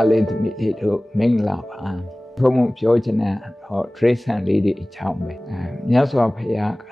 သားလေးသမီးလေးတို့မင်္ဂလာပါဘုံဘုံပြောချင်တဲ့ဟောဒရိဆန်လေးတွေအကြောင်းပဲအဲမြတ်စွာဘုရားက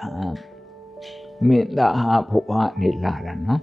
မင်းသားဟာဘုရားနေလာတာနော်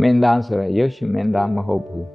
မင်းသားဆိုရရုပ်ရှင်မင်းသားမဟုတ်ဘူး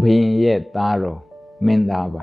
ဘုရင်ရဲ့သားတော်မင်းသားပါ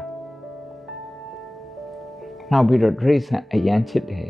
နောက်ပြီးတော့ဒရိဆန်အယမ်းချစ်တယ်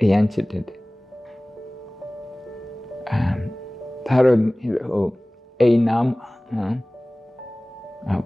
အယမ်းချစ်တယ်အမ်ဒါတော့ဟိုအိမ်နာဟမ်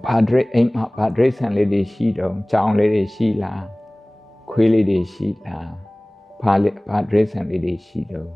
ဘာဒရိအိမ်မှာဘာဒရိဆန်လေးတွေရှိတော့ကြောင်လေးတွေရှိလားခွေးလေးတွေရှိလားဘာလေဘာဒရိဆန်လေးတွေရှိတော့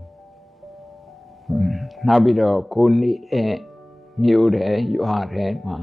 နောက်ပြီးတော့ကိုနေတဲ့မြို့တဲ့ရွာတဲ့မှာ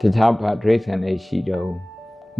တခြားဘာဒရိဆန်တွေရှိတော့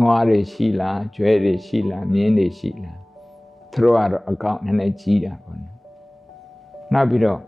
နွားတွေရှိလားကျွဲတွေရှိလားမြင်းတွေရှိလားသူတို့ကတော့အကောင့်နည်းနည်းကြီးတာပေါ့နော်နောက်ပြီးတော့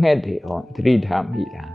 ငှက်တွေဟောသတိထားမိလား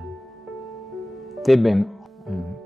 သစ်ပင်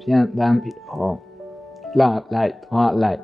ပြန်တန်းပြီးတော့လှလိုက်သွားလိုက်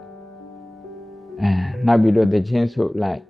အဲနောက်ပြီးတော့တချင်းဆုလိုက်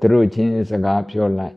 သူတို့ချင်းစကားပြောလိုက်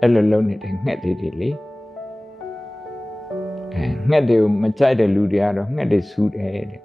အဲ့လိုလုပ်နေတဲ့ငှက်တွေတွေလေအဲငှက်တွေကိုမကြိုက်တဲ့လူတွေကတော့ငှက်တွေဆူတယ်တဲ့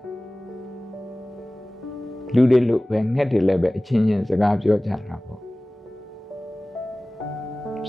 လူတွေလို့ပဲငှက်တွေလည်းပဲအချင်းချင်းစကားပြောကြတာပေါ့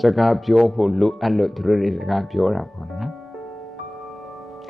စကားပြောဖို့လိုအပ်လို့သူတို့တွေစကားပြောတာပေါ့နော်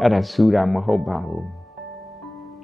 အဲ့ဒါစူတာမဟုတ်ပါဘူး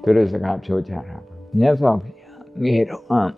သူတို့စကားပြောကြတာပါမြတ်စွာဘုရားငယ်တော့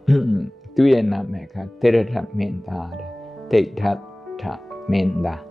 သူ့ရဲ့နာမည်ကတေရထမင်းသားတဲ့တိဋ္ဌထမင်းသား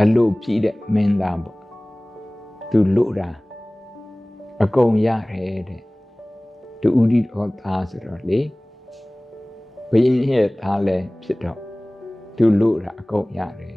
အလို့ပြီးတဲ့မင်းသားပေါ့သူလို့တာအကုန်ရတယ်တဲ့သူဥဒိတော်သားဆိုတော့လေဘုရင်ရဲ့သားလည်းဖြစ်တော့သူလို့တာအကုန်ရတယ်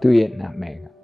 သူရဲ့နာမည်က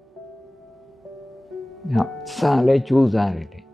ဟောစာလဲကြိုးစားတယ်တဲ့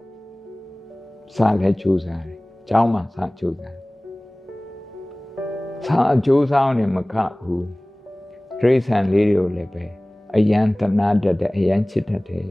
စာလဲကြိုးစားတယ်ကျောင်းမှာစာကြိုးစားစာကြိုးစားနေမကဘူးဒရိဆန်လေးတွေကိုလည်းပဲအယံတနာတတ်တဲ့အယံချစ်တတ်တယ်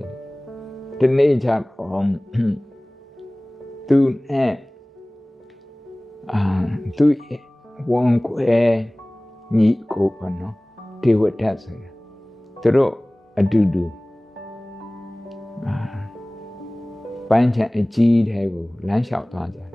ဒီနေ့ကျတော့သူနဲ့အာသူဝန်ခွဲညီကိုပေါ့နော်ဒေဝဒတ်ဆိုတာသူတို့အတူတူအာ ပန်းချံအကြီးတဲ့ကိုလမ်းလျှောက်သွားကြတယ်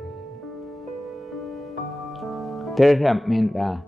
တရထမင်းသား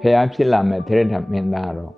ဖះဖြစ်လာမဲ့တရထမင်းသားတော့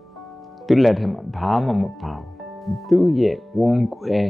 သူ့လက်ထက်မှာဘာမှမပါဘူးသူ့ရဲ့ဝန်ခွဲ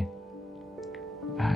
အာ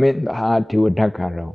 မင်းသားဒေဝဒတ်ကတော့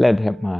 လက်ထက်မှာ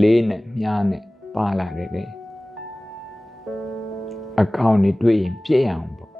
လေးနဲ့မြားနဲ့ပါလာတယ်လေအကောင်တွေတွေ့ရင်ပြည့်အောင်ပေါ့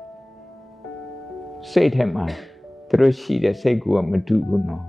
စိတ်ထဲမှာ သူတို့ရှိတဲ့စိတ်ကူကမတူဘူးနော်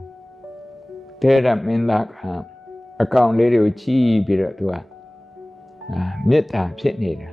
တဲ့ရမင်းသားကအကောင်လေးတွေကိုချီးပြီးတော့သူကအာမေတ္တာဖြစ်နေတာ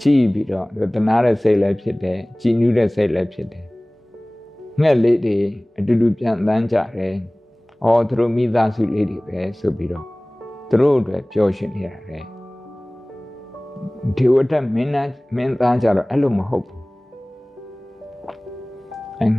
ချီးပြီးတော့သူတနာတဲ့စိတ်လည်းဖြစ်တယ်ကြည်နူးတဲ့စိတ်လည်းဖြစ်တယ်ငှက်လေးတွေအတူတူပြန်တန်းကြတယ်။အော်သူတို့မိသားစုလေးတွေပဲဆိုပြီးတော့သူတို့အတွက်ပျော်ရွှင်နေရတယ်ဒေဝတမင်းသားမင်းသားကြတော့အဲ့လိုမဟုတ်ဘူးအ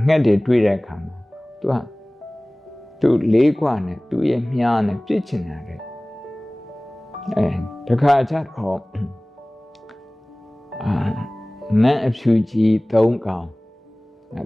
ငှက်တွေတွေ့တဲ့အခါမှာသူကသူလေးခွနဲ့သူ့ရဲ့မြားနဲ့ပြစ်ချင်တယ်အဲတခါကျတော့အာနန်းအဖြူကြီးသုံးကောင်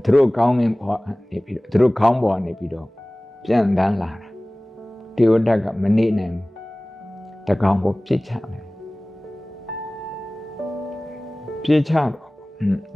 သူတို့ကောင်းမင်းပေါ်နေပြီးတော့သူတို့ခေါင်းပေါ်နေပြီးတော့ပြန့်တန်းလာတာတေဝတက်ကမနေနိုင်တကောင်ကိုပြစ်ချတယ်ပြစ်ချတော့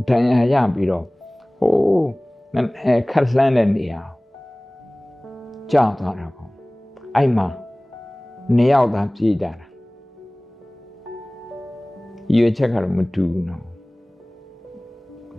တန်ရရပြီးတော့ဟိုး ခက်လှမ်းတဲ့နေရာကြာသွားတာပေါ့အဲ့မှာနေရောက်သားပြေးကြတာရွေချက်ကတော့မတူဘူးနော်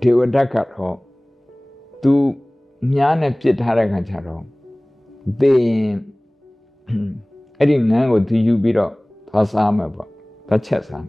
ဒေဝဒတ်ကတော့သူမြားနဲ့ပြစ်ထားတဲ့ခါကျတော့သေရင်အဲ့ဒီငန်းကိုသူယူပြီးတော့သွားစားမှာပေါ့သွားချက်စား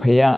ဖယား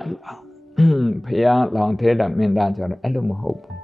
ဖယားလောင်ထဲတာမင်းသားကြတော့အဲ့လိုမဟုတ်ဘူး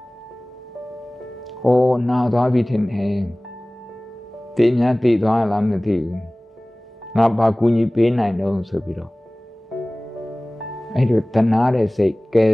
ဟိုနာသွားပြီထင်တယ်တေးများတည်သွားလားမသိဘူးငါဘာကူညီပေးနိုင်တော့ဆိုပြီးတော့အဲ့လိုတနာတဲ့စိတ်ကဲ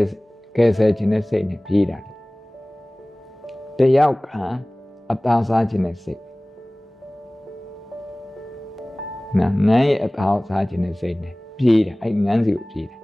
ကဲဆယ်ခြင်းတဲ့စိတ်နဲ့ပြေးတာတယောက်ကအသားစားခြင်းတဲ့စိတ်နာငန်းရဲ့အသားစားခြင်းတဲ့စိတ်နဲ့ပြေးတယ်အဲ့ငန်းစီကိုပြေးတယ်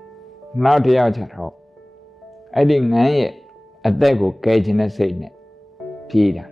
နောက်တယောက်ကျတော့အဲ့ဒီငန်းရဲ့အသက်ကိုကယ်ခြင်းတဲ့စိတ်နဲ့ပြေးတာ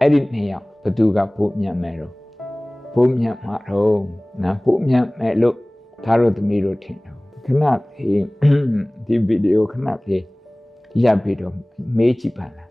အဲ့ဒီနှစ်ယောက်ဘသူကဖို့မြတ်မယ်တော့ဖို့မြတ်မှာတော့နာဖို့မြတ်မယ်လို့သားတို့သမီးတို့ထင်တယ်ခဏလေးဒီဗီဒီယိုခဏလေးရပ်ပြီးတော့မေးကြည့်ပါလား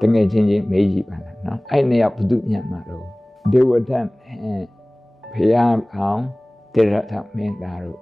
တငယ်ချင်းချင်းမေးကြည့်ပါလားနော်အဲ့နှစ်ယောက်ဘသူမြတ်မှာတော့ဒေဝဒတ်ဖယားအောင်တေရထမင်းသားတို့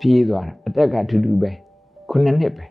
ပြေးသွားတာအသက်ကထူးထူးပဲခုနှစ်နှစ်ပဲ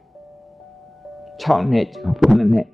6နှစ်ခုနှစ်နှစ်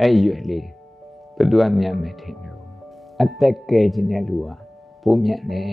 အဲ့ရွယ်လေးဘယ်သူကမြတ်မယ်ထင်တယ်အသက်ကဲခြင်းတဲ့လူဟာဘိုးမြတ်တယ်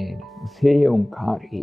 ဆေးရုံကားရီ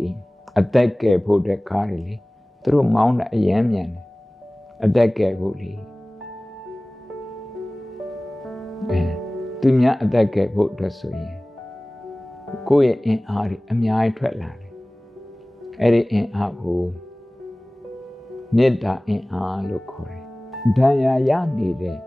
အသက်ကဲဖို့တဲ့ကားရီလေသူတို့မောင်းတာအယမ်းမြန်တယ်အသက်ကဲဖို့လေအဲသူများအသက်ကဲဖို့အတွက်ဆိုရင်ကိုယ့်ရဲ့အင်အားတွေအများကြီးထွက်လာတယ် အဲ့ဒီအင်အားကိုမေတ္တာအင်အားလို့ခေါ်တယ်ဒဏ်ရာရနေတဲ့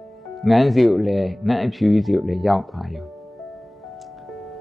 ငန်းစီကိုလည်းငန်းအဖြူကြီးစီကိုလည်းရောက်သွားရော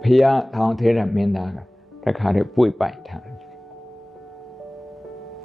ဖះထောင်သေးတဲ့မင်းသားကတခါတည်းပွေပိုက်ထားတယ်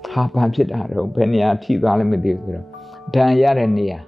ဟာဘာဖြစ်တာတော့ဘယ်နေရာထိသွားလဲမသိဘူးဆိုတော့ဒဏ်ရတဲ့နေရာ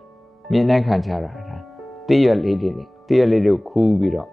မြင်တဲ့ခံချတာဒါတည့်ရလေးတွေတည့်ရလေးတွေကိုခူးပြီးတော့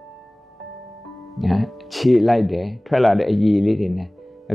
ညာခြေလိုက်တယ်ထွက်လာတဲ့အရည်လေးတွေနဲ့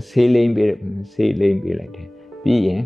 ဆေးလိမ့်ပေးဆေးလိမ့်ပေးလိုက်တယ်ပြီးရင်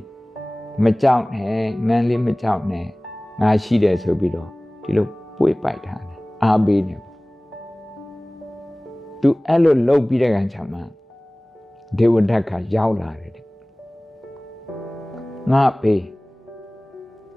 မကြောက်နဲ့ငန်းလေးမကြောက်နဲ့ငါရှိတယ်ဆိုပြီးတော့ဒီလိုပွေပိုက်ထားတယ်အားပေးနေသူအဲ့လိုလှုပ်ပြီးတဲ့ခံချမှာဒေဝဒတ်ကရောက်လာတယ်ငါပေး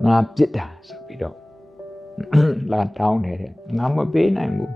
ငါပြစ်တာဆိုပြီးတော့လာတောင်းတယ်တဲ့ငါမပေးနိုင်ဘူး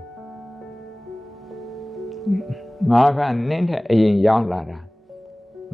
ငါကနင်းတဲ့အရင်ရောက်လာတာ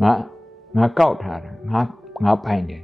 ငါငါကောက်ထားတာငါငါပိုင်တယ်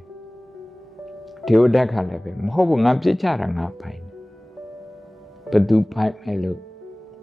ဒေဝဒတ်ကလည်းပဲမဟုတ်ဘူးငါပြစ်ချတာငါပိုင်တယ်ဘသူပိုင်မယ်လို့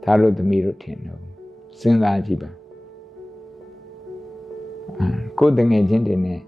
ဒါတို့သမီးတို့ထင်တော့စဉ်းစားကြည့်ပါကိုယ်တငယ်ချင်းတွေနဲ့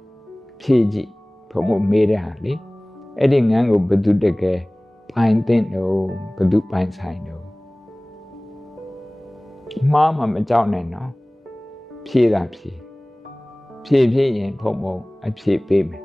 ဖြည့်ကြည့်ဘုံမို့မေးတဲ့ဟာလေအဲ့ဒီငန်းကိုဘသူတကယ်ပိုင်တဲ့တော့ဘသူပိုင်ဆိုင်တော့ မှားမှမကြောက်နဲ့နော်ဖြည့်တာဖြည့်ဖြည့်ဖြည့်ရင်ဘုံဘုံအဖြည့်ပေးမယ်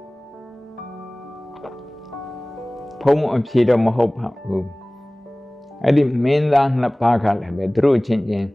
ဘုံဘုံအဖြည့်တော့မဟုတ်ပါဘူးအဲ့ဒီမင်းသားနှစ်ပါးကလည်းပဲသူတို့ချင်းချင်း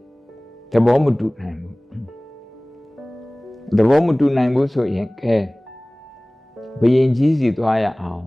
သဘောမတူနိုင်ဘူးသဘောမတူနိုင်ဘူးဆိုရင်ကဲဘယင်ကြီးစီသွားရအောင်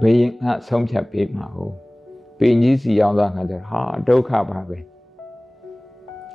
ဘယင်ကဆုံးဖြတ်ပေးမှာဟုတ် ဘယင်ကြီးစီရောက်သွားခါကျဟာဒုက္ခပါပဲ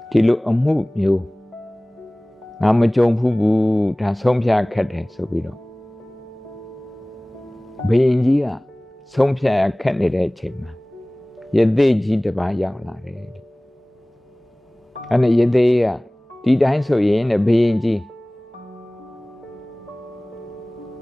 ဒီလိုအမှုမျိုးငါမကြုံဘူးဘူးဒါဆုံးဖြတ်ခက်တယ်ဆိုပြီးတော့ဘယင်ကြီးကဆုံးဖြတ်ရခက်နေတဲ့အချိန်မှာယသိကြီးတစ်ပါးရောက်လာတယ်အဲ့ဒါယသိကဒီတိုင်းဆိုရင်တဲ့ဘယင်ကြီး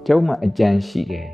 ကျုံးမှာအကြံရှိတယ်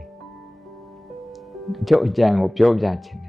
ကျုပ်အကြံကိုပြောပြခြင်းတယ်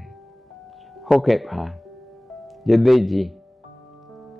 ဟုတ်ကဲ့ပါယသိကြီး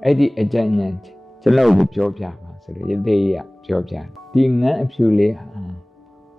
အဲ့ဒီအကြံဉာဏ်ကျွန်တော်ကိုပြောပြပါဆိုတော့ယသိကြီးကပြောပြဒီငန်းအဖြူလေးဟာ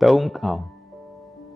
သုံးကောင်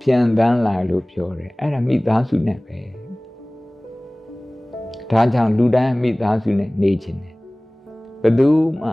ပြန်တန်းလာလို့ပြောတယ်အဲ့ဒါမိသားစုနဲ့ပဲဒါကြောင့်လူတိုင်းမိသားစုနဲ့နေခြင်းတယ်ဘယ်သူမှ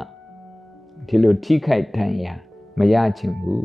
ဒီလိုထိခိုက်တန်ရာမရချင်ဘူး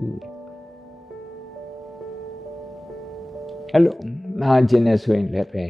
အဲ့လိုနာကျင်နေဆိုရင်လည်းပဲ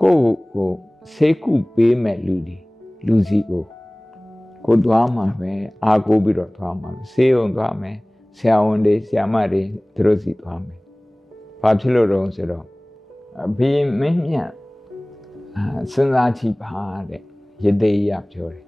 ကိုယ့်ကိုဆေးကုပေးမဲ့လူဒီလူစီကိုကိုသွားမှာပဲအာကိုပြီးတော့သွားမှာဆေးရုံသွားမယ်ဆရာဝန်တွေဆရာမတွေသူတို့စီသွားမယ်ဘာဖြစ်လို့တော့ဆိုတော့ဘေးမင်းမြတ်စဉ်းစားကြည့်ပါတဲ့ယသိရပြောတယ်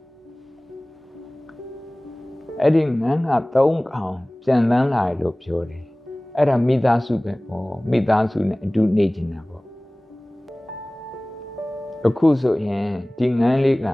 အဲ့ဒီငန်းက၃ကောင်ပြန်တန်းလာလို့ပြောတယ်အဲ့ဒါမိသားစုပဲပေါ့မိသားစုနဲ့အတူနေချင်တာပေါ့ အခုဆိုရင်ဒီငန်းလေးက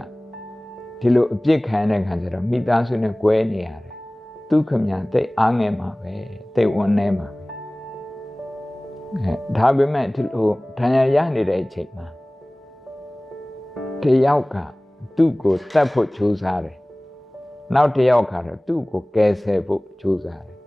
ဒီလိုအပြစ်ခံတဲ့ခါကျတော့မိသားစုနဲ့꿰နေရတယ်ဒုက္ခမြန်တိတ်အားငယ်မှာပဲတိတ်ဝန်းနေမှာပဲအဲဒါပေမဲ့ဒီလိုဒဏ်ရာရနေတဲ့အချိန်မှာတယောက်ကသူ့ကိုတတ်ဖို့ကြိုးစားတယ်နောက်တစ်ယောက်ကတော့သူ့ကိုကယ်ဆယ်ဖို့ကြိုးစားတယ်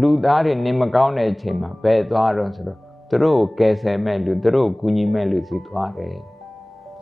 လူသားတွေနေမကောင်းတဲ့အချိန်မှာဘယ်သွားတော့ဆိုတော့ သူတို့ကိုကယ်ဆယ်မဲ့လူသူတို့ကိုကူညီမဲ့လူစီသွားတယ်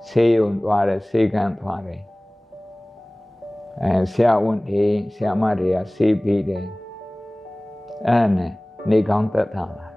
ဆေးရုံသွားတယ်ဆေးကန်းသွားတယ်အဲဆရာဝန်တွေဆရာမတွေကဆေးပေးတယ်အဲ့နဲ့နေကောင်းသက်သာလာတယ်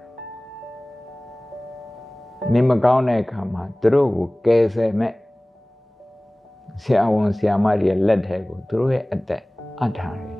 နေမကောင်းတဲ့အခါမှာသူတို့ကိုကယ်ဆယ်မဲ့ဆရာဝန်ဆရာမတွေလက်ထဲကိုသူတို့ရဲ့အသက်အပ်ထားတယ်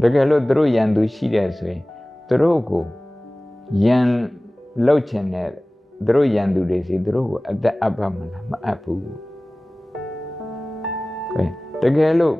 တကယ်လို့သူတို့ရန်သူရှိတယ်ဆိုရင် သူတို့ကိုရန်လောက်ချင်တဲ့သူတို့ရန်သူတွေစီသူတို့ကိုအသက်အပ်ပါမလားမအပ်ဘူးကဲတကယ်လို့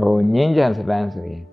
ဟိုငင်းကြံစပန်းဆိုရင်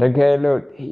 တကယ်လို့ဒီ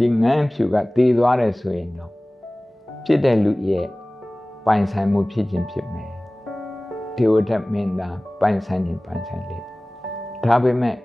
ဒီငန်းဖြူကတည်သွားတယ်ဆိုရင်တော့ဖြစ်တဲ့လူရဲ့ပိုင်ဆိုင်မှုဖြစ်ခြင်းဖြစ်မယ်ဒေဝဒတ်မင်းသားပိုင်ဆိုင်ခြင်းပိုင်ဆိုင်လေ ဒါပေမဲ့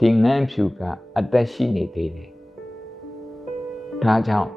ဒီငန်းဖြူကအသက်ရှိနေသေးတယ်ဒါကြောင့်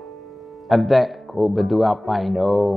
အသက်ကိုဘသူကပိုင်တော့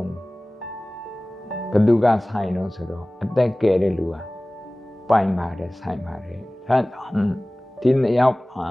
ဘသူကဆိုင်တော့ဆိုတော့အသက်ကယ်တဲ့လူကပိုင်ပါတယ်ဆိုင်ပါတယ်ဒါဒီနှစ်ယောက်မှာ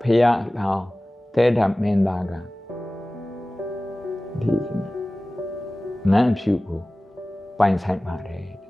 ဖះလောင်းတဲဓမင်းသားကဒီနန်းဖြူကိုပိုင်ဆိုင်ပါတယ်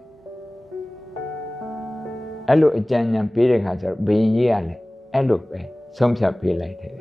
အဲ့လိုအကြံဉာဏ်ပေးတဲ့ခါကျတော့ဘယင်ကြီးကလည်းအဲ့လိုပဲဆုံးဖြတ်ပေးလိုက်တယ်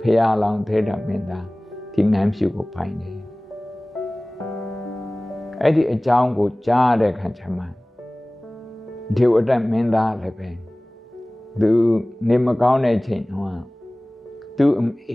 ဖះလောင်းတဲဓမင်းသားဒီနန်းဖြူကိုပိုင်တယ်အဲ့ဒီအကြောင်းကိုကြားတဲ့ခါကျမှဒေဝတမင်းသားလည်းပဲသူနေမကောင်းတဲ့ချိန်တော့သူအမေ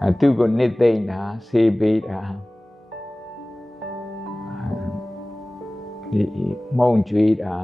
အာသူကိုနှစ်သိမ့်တာဆေးပေးတာ ဒီမုံကြွေးတာ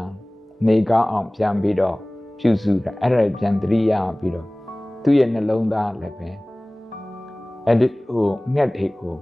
နေကောင်းအောင်ပြန်ပြီးတော့ပြုစုတာအဲ့ဒါပြန်တရိယာပြီးတော့သူ့ရဲ့နှလုံးသားလည်းပဲအဲ့ဒီဟိုငှက်တွေကို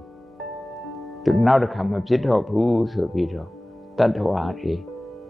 သူနောက်တစ်ခါမဖြစ်တော့ဘူးဆိုပြီးတော့တတ္တဝါတွေ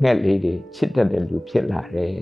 ငှက်လေးတွေချစ်တတ်တဲ့လူဖြစ်လာတယ်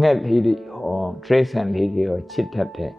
ငှက်လေးတွေဟော trace and လေးတွေရောချစ်တတ်တဲ့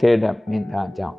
တေဒမင်းသားကြောင့်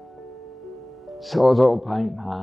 စောစောပိုင်းမှာ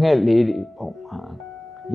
ငှက်လေးတွေပုံမှာ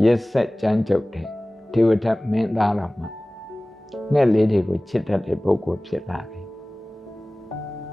ရက်ဆက်ကြမ်းကြုတ်တဲ့ဒေဝဒတ်မင်းသားတော်မှာငှက်လေးတွေကိုချစ်တတ်တဲ့ပုဂ္ဂိုလ်ဖြစ်လာတယ်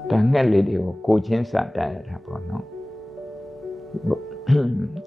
တန်ငှက်လေးတွေကိုကိုချင်းစာတတ်ရတာပေါ့နော်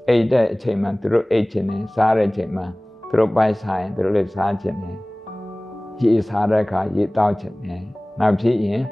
အိတ်တဲ့အချိန်မှာသူတို့အိတ်ချင်တယ်စားတဲ့အချိန်မှာသူတို့ပိုက်စားရင်သူတို့လည်းစားချင်တယ်ရေစားတဲ့အခါရေတောက်ချင်တယ်နောက်ဖြစ်ရင်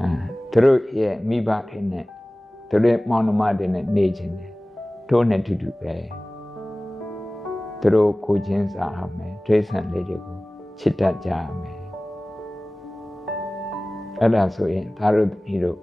အဲသူတို့ရဲ့မိဘတွေနဲ့သူတို့မောင်နှမတွေနဲ့နေချင်တယ် တို့နဲ့တူတူပဲသူတို့ကိုချင်းစားရမယ်ဒိဋ္ဌံလေးတွေကိုချစ်တတ်ကြရမယ်အဲ့ဒါဆိုရင်ဒါတို့ဒီတို့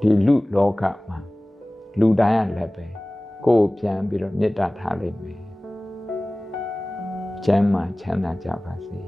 ဒီလူလောကမှာလူတိုင်းကလည်းပဲကိုယ်ပြန်ပြီးတော့မေတ္တာထားလိမ့်မယ်ကျမ်းမာချမ်းသာကြပါစေ